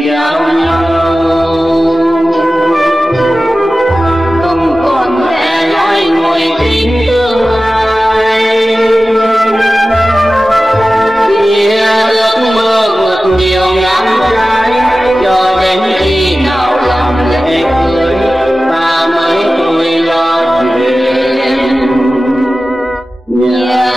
Yeah.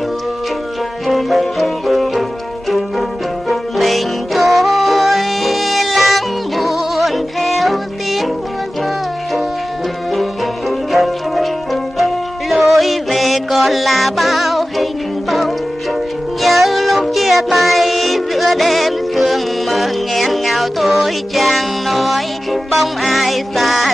Thương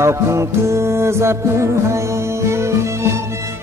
học thư rất hay.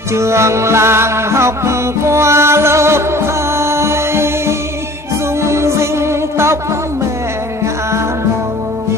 Trường làng học qua lớp hai dung dinh tóc mẹ ngã ngầu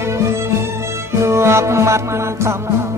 ngược mặt thắm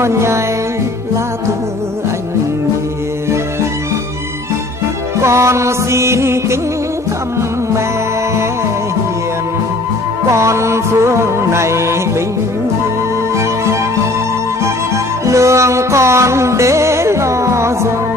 nó nhảy lá thư anh hiền. Con xin kính thăm mẹ hiền, con phương này bình lương con để lo dâu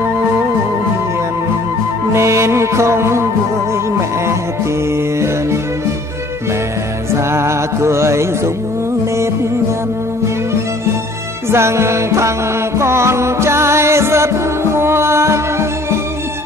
hiền, nên không gửi mẹ tiền. Mẹ ra cười rúng rằng thằng con trai rất ngoan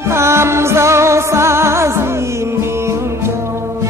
tham dâu xa gì mình, trâu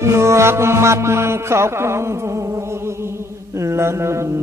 nước mắt khóc vui lần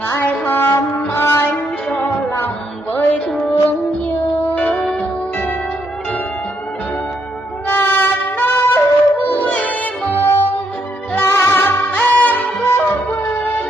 chẳng ai thăm anh cho lòng với thương nhớ. Ngàn nỗi vui mừng làm em khó quên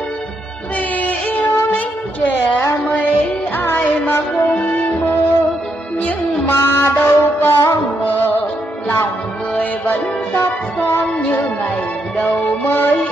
vì yêu lính trẻ mấy ai mà không mơ, nhưng mà đâu có ngờ lòng người vẫn sắp son như ngày đầu mới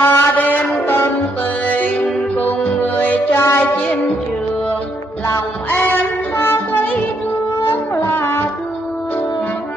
qua đêm tâm tình cùng người trai chiến trường, lòng em có thấy thương là thương.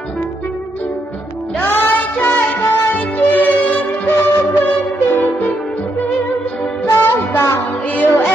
Đời trai đời chiến không quên đi tình riêng đâu rằng yêu em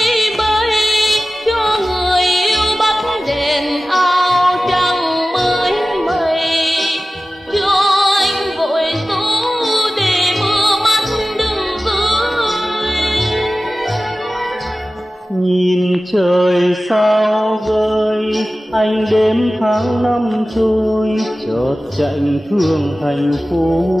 Nhìn trời sao rơi Anh đếm tháng năm trôi, Chợt chạy thương thành phố.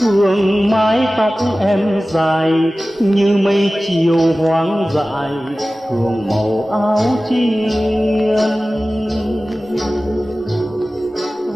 Thương mái tóc em dài, Như mây chiều hoang dại, Thương màu áo chiên.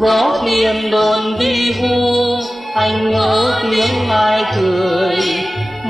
Gió tiền đồn đi vu, anh ngỡ tiếng ai cười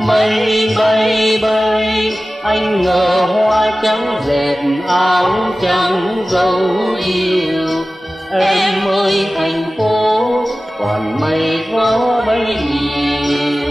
mây bay bay, anh ngờ hoa trắng dệt áo trắng dấu yêu em ơi, thành phố, còn mây gió bấy nhiêu?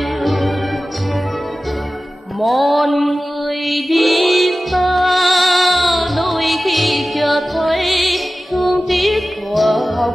Một người đi xa, đôi khi chờ thấy thương tiếc thuở học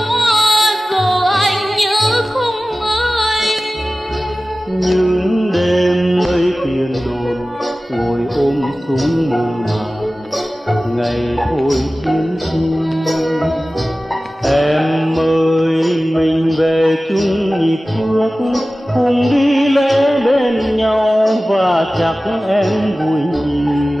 cùng đi lễ bên nhau và chắc em vui nhiều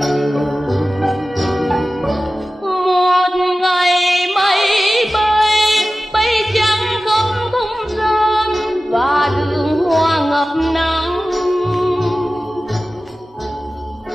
một ngày mây bay bay trắng không không gian và đường hoa ngập nắng.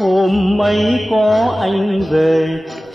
Hôm ấy có anh về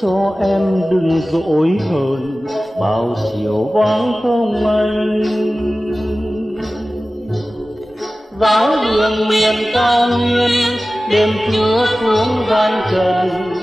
cho em đừng dỗi hờn bao chiều vắng không anh giáo đường miền cao nguyên, đêm chúa xuống gian trần.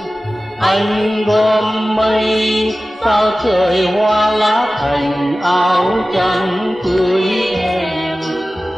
Anh gom mây, sao trời hoa lá thành áo trắng cưới em.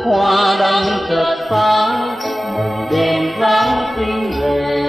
Hoa đăng chợt sáng đèn giáng sinh về.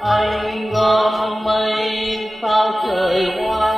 Anh gom mây, sao trời hoa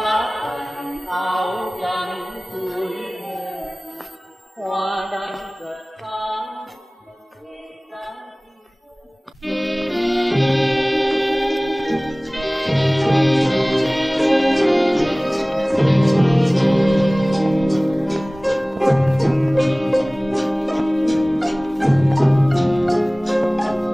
sinh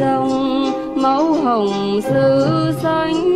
rồng dòng máu hồng sứ xanh.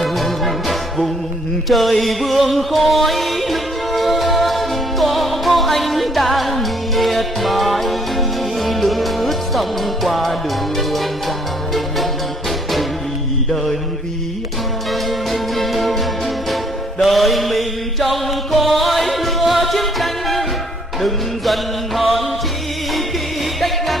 đừng dần hòn chi khi cách ngăn.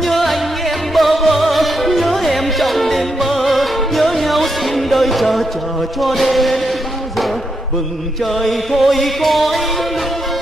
Nhớ anh em bơ vơ, nhớ em trong đêm mơ. Nhớ nhau xin đời chờ chờ cho đến bao giờ. Vừng trời thôi cõi lương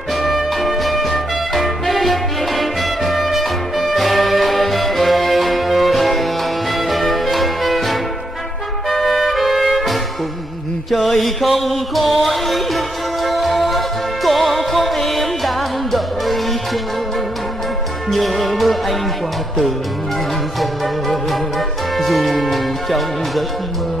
giấc mơ.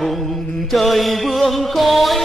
Vùng trời vương khói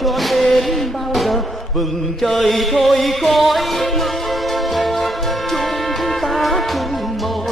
cho đến bao giờ vừng trời thôi khói chúng ta cùng một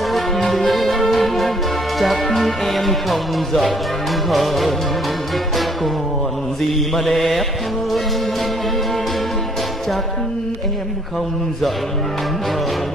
đường chắc em không giận hờn. Còn gì mà đẹp hơn? Chắc em không giận hờn.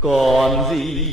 Còn gì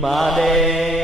mà đẹp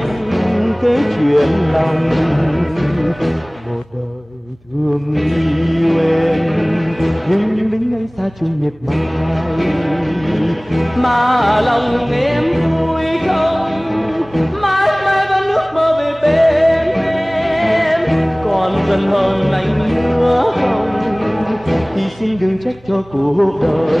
cho cuộc đời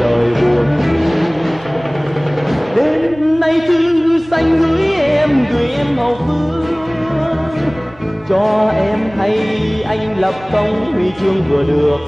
đời buồn. Đêm nay thư xanh gửi em gửi em màu phương cho em hay anh lập công huy chương vừa được.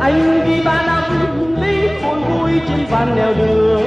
Anh ghi ba năm, lấy phồn vui trên bàn nèo đường.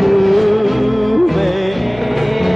Cứ về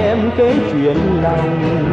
em kể chuyện lòng.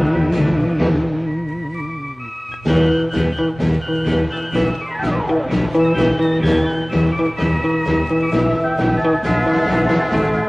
Thank you. Thank you.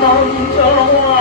好紧张啊。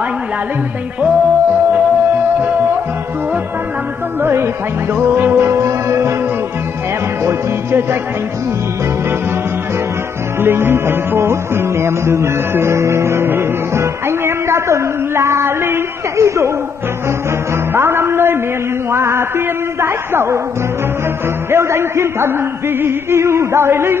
Nếu danh thiên thần vì yêu đời linh,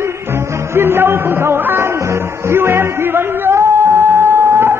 Chiến đấu không cầu ai, Yêu em thì vẫn nhớ.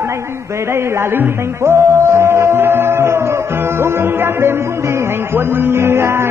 Nay về đây là linh thành phố. Cũng gác đêm cũng đi hành quân như ai.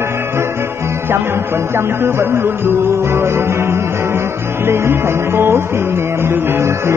Trăm phần trăm cứ vẫn luôn luôn. Lính thành phố xin em đừng chê.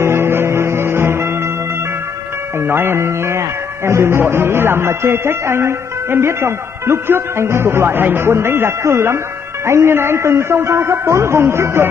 Anh nói em nghe, Em đừng vội nghĩ làm mà chê trách anh. Em biết không? Lúc trước anh cũng thuộc loại hành quân đánh giặc cừ lắm. Anh như này, anh từng sâu xa khắp bốn vùng chiến thuật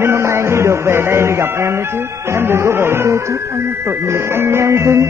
Nên hôm nay anh đi được về đây gặp em đấy chứ. Em đừng có vội chê chết anh, tội nghiệp anh nghe anh Vinh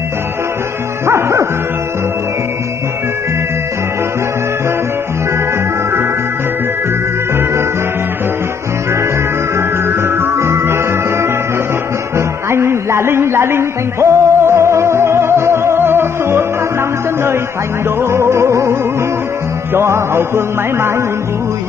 Anh là linh là linh thành phố. Suốt các năm trên nơi thành đô cho hậu phương mãi mãi niềm vui.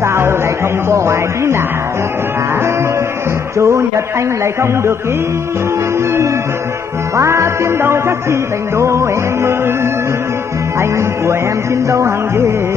Sao lại không có hoài tí nào hả? Chủ nhật anh lại không được ý hoa tiếng đâu chắc chi thành đô em ơi, anh của em xin đâu hàng về.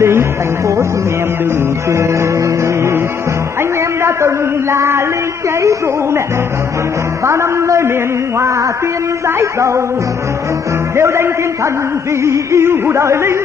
Lính thành phố xin em đừng chê đã từng là lính cháy trụ nè và năm nơi miền hòa tiên giải giàu đều đánh thiên thần vì yêu đời linh.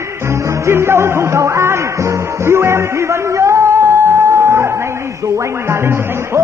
Chiến đấu không cầu an, yêu em thì vẫn nhớ. Nay dù anh là linh thành phố,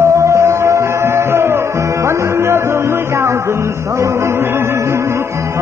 vẫn nhớ thương núi cao rừng sâu.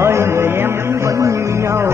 Ơi người em vẫn như nhau.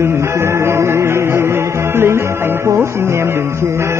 Đừng chê lính thành phố xin em đừng chê.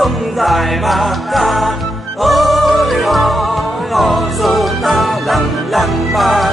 Sông dài mà ca ôi lo lo dù ta lặng lặng mà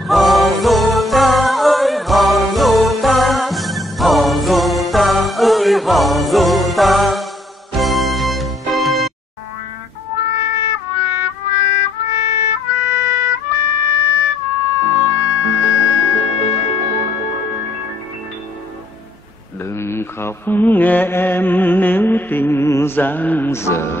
nghe em nếu tình dáng dở.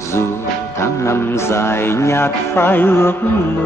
Dù tháng năm dài nhạt phai ước mơ.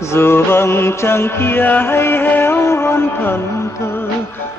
Dù vầng trăng kia hay héo hon thần thơ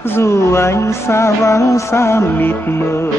dù anh xa vắng xa mịt mờ.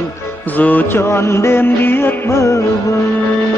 Dù trọn đêm biết bơ vơ.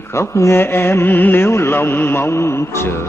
Đừng khóc nghe em nếu lòng mong chờ.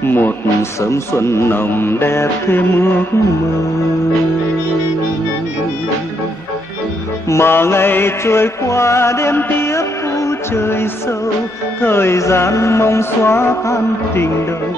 Một sớm xuân nồng đẹp thêm ước mơ mà ngày trôi qua, đêm tiếp thu trời sâu. Thời gian mong xóa tan tình đầu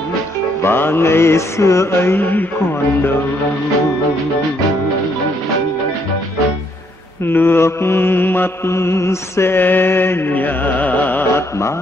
và ngày xưa ấy còn đâu nước mắt sẽ nhạt má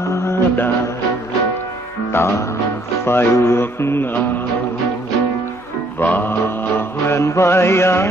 đào, ta phải ước ao và hoen vai áo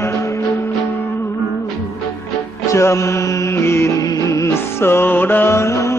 trăm nghìn sầu đắng,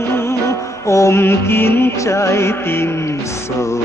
ôm kín trái tim sầu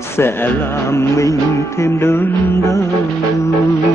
sẽ làm mình thêm đớn đau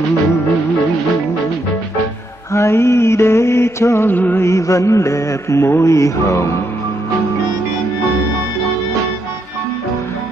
hãy để cho người vẫn đẹp môi hồng.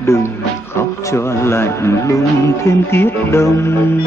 Đừng khóc cho lạnh lùng thêm tiết đông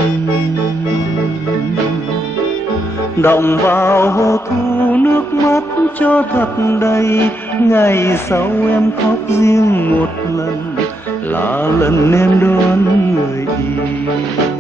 động vào hồ thu nước mắt cho thật đầy. Ngày sau em khóc riêng một lần, là lần em đón người yêu.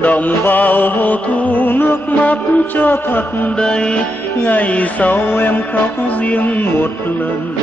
Đồng vào hồ thu nước mắt cho thật đầy. Ngày sau em khóc riêng một lần,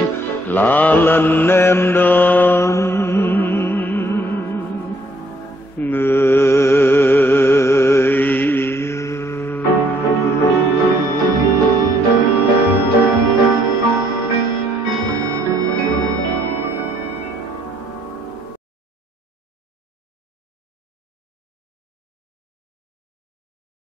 là lần em đón.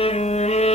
Giờ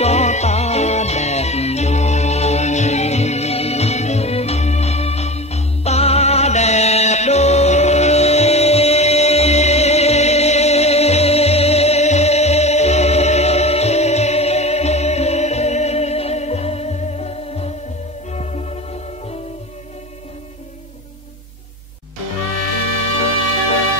cưới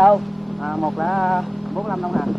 đâu? À, một là bốn năm đồng hàng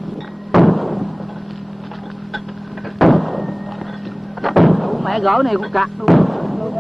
mẹ gỡ này cũng cắt luôn.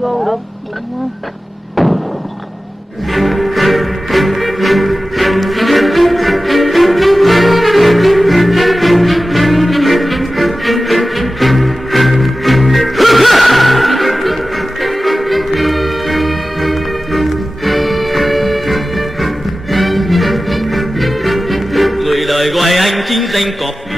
Vô được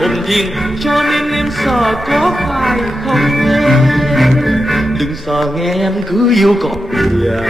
hồn nhiên thiên cho nên em sợ có phải không em? Đừng sợ, nghe em cứ yêu cọp kìa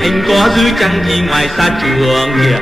anh có dư chăng thì ngoài xa trường kìa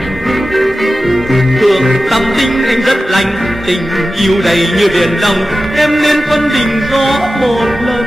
thường tâm tính anh rất lành, tình yêu đầy như biển đông. Em nên phân định rõ một lần.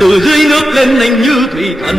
Từ dưới nước lên anh như thủy thần.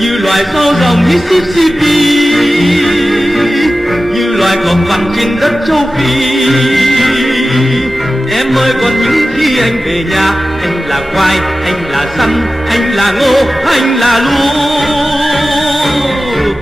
Như loài sao dòng Mississippi ngọc cọp vằn trên đất châu Phi em ơi còn những khi anh về nhà, anh là quai, anh là săn, anh là ngô, anh là lúa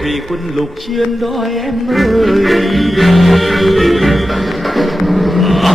thì quân lục chiến đó em ơi. À.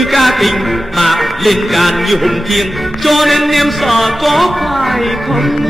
như ca kình mà lên càn như hùng thiên cho nên em sợ có phải không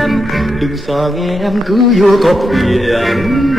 em? Đừng sợ nghe em cứ yêu cọp biển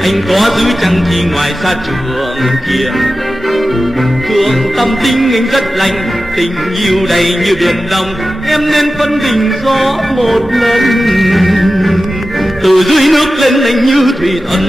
anh có giữ chăng thì ngoài xa trường kia? Thương tâm linh anh rất lành tình yêu đầy như biển đông. Em nên phân định rõ một lần. Từ dưới nước lên anh như thủy thần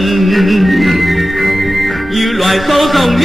như loài dòng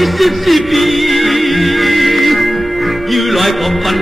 như loài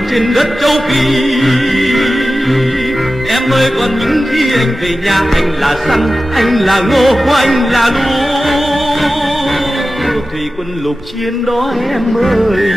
trên đất châu Phi. Em ơi còn những khi anh về nhà, anh là săn, anh là ngô, anh là lúa thủy quân lục chiến đó em ơi,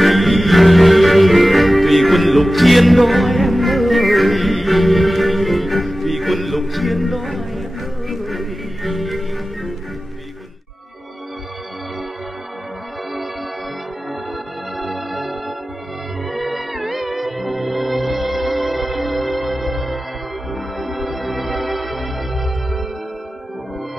thủy quân lục chiến đó em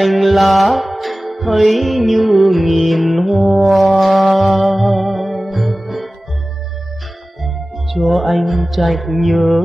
cành lá, thấy như nghìn hoa. Cho anh chợt nhớ,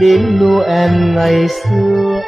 đến Noel ngày xưa,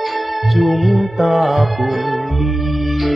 chúng ta cùng đi.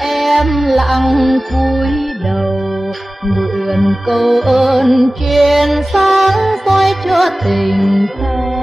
Em lặng cúi đầu, mượn câu ơn truyền sáng soi cho tình ta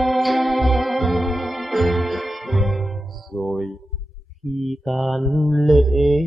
tan lễ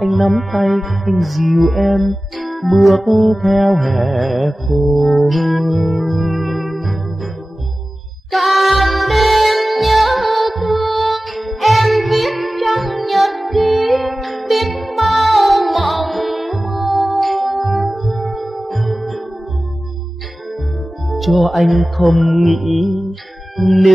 anh nắm tay anh dìu em bước theo hè phố Càng đêm nhớ thương em viết trong nhật ký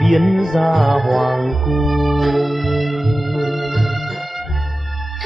biến ra hoàng cung.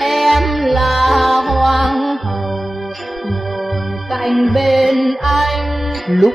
Em là hoàng hậu ngồi cạnh bên anh. Lúc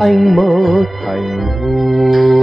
anh mơ thành vua.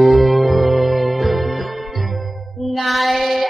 Ngày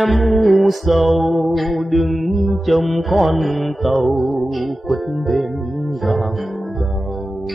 em u sầu đừng trông con tàu quất bên gàng đầu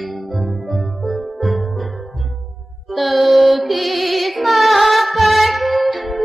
từ khi xa cách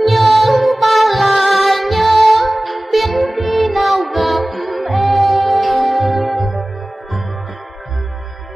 nhớ bao là nhớ biết khi nào gặp em.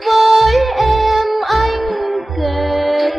Với em anh kể.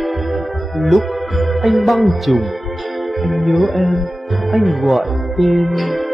Lúc anh băng trùng anh nhớ em anh gọi tên